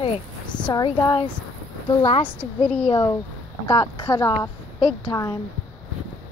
Hey, sorry guys. The last video got cut off big time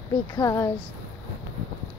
because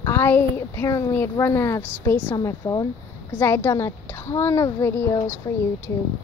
I apparently had run out of space on my phone because I had done a ton of videos for YouTube.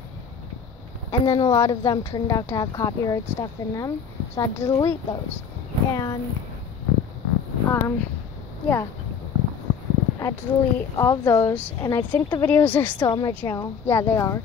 And then a lot of them turned out to have copyright stuff in them, so I had to delete those. And, um, yeah. I had to delete all of those, and I think the videos are still on my channel. Yeah, they are.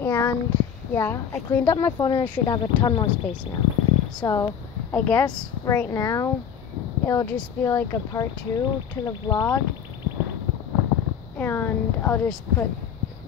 And, yeah, I cleaned up my phone and I should have a ton more space now. So, I guess right now it'll just be like a part two to the vlog. And I'll just put,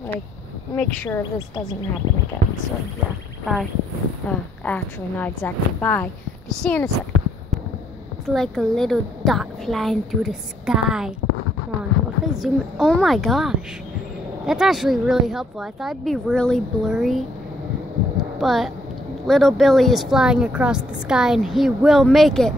like, make sure this doesn't happen again. So, yeah, bye. Uh, actually, not exactly bye. Just see you in a second. It's like a little dot flying through the sky. Come on, what if I zoom in? Oh my gosh. That's actually really helpful. I thought it'd be really blurry, but little Billy is flying across the sky and he will make it.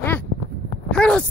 Yeah. Hurdles!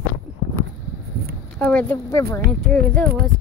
Over the river and through the woods.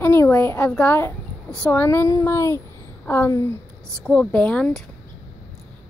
Anyway, I've got, so I'm in my um, school band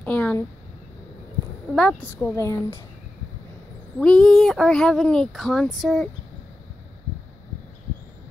and about the school band. We are having a concert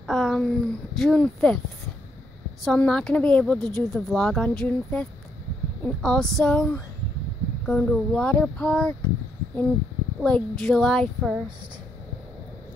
um, June 5th. So I'm not going to be able to do the vlog on June 5th. And also going to a water park in like July 1st.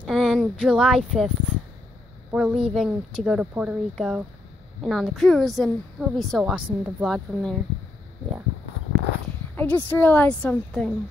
And July 5th, we're leaving to go to Puerto Rico and on the cruise. And it'll be so awesome to vlog from there. Yeah. I just realized something.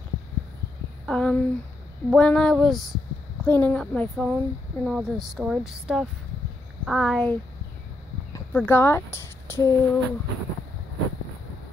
Um, when I was cleaning up my phone and all the storage stuff, I forgot to,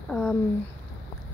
um,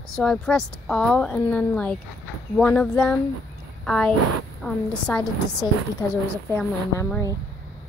so I pressed all and then like one of them I um, decided to save because it was a family memory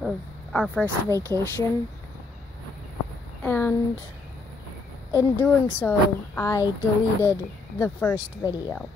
of our first vacation. And in doing so, I deleted the first video.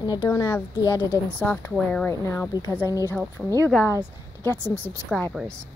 And I don't have the editing software right now because I need help from you guys to get some subscribers.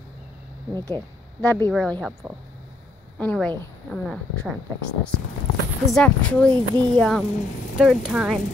Make it, that'd be really helpful. Anyway, I'm gonna try and fix this. This is actually the um, third time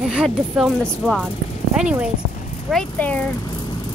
I had to film this vlog. Anyways, right there,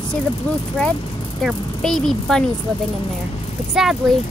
see the blue thread? There are baby bunnies living in there. But sadly,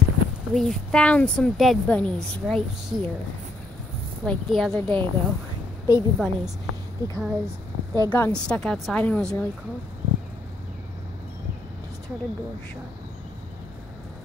we found some dead bunnies right here. Like the other day ago. Baby bunnies. Because they had gotten stuck outside and it was really cold. Just heard a door shut.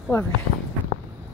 Whatever.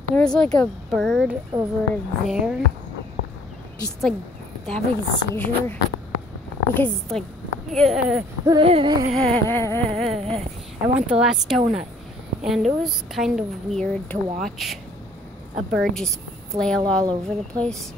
There's like a bird over there. Just like having a seizure. Because it's like I want the last donut. And it was kind of weird to watch a bird just flail all over the place.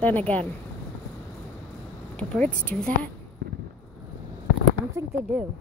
Then again, do birds do that? I don't think they do.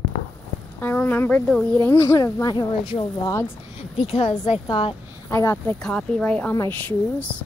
I remember deleting one of my original vlogs because I thought I got the copyright on my shoes.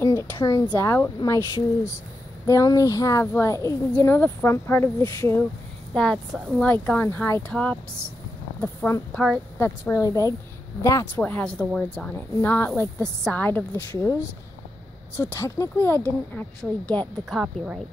And it turns out my shoes, they only have like, you know the front part of the shoe that's like on high tops? the front part that's really big, that's what has the words on it, not like the side of the shoes. So technically, I didn't actually get the copyright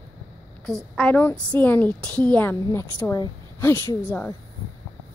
because I don't see any TM next to where my shoes are.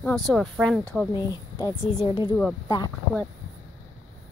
Also, a friend told me that it's easier to do a backflip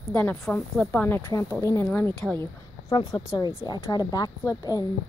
than a front flip on a trampoline, and let me tell you, front flips are easy. I tried a backflip in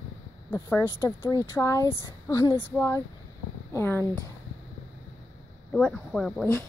the first of three tries on this vlog, and it went horribly.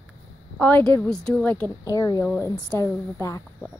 All I did was do like an aerial instead of a backflip.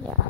Yeah.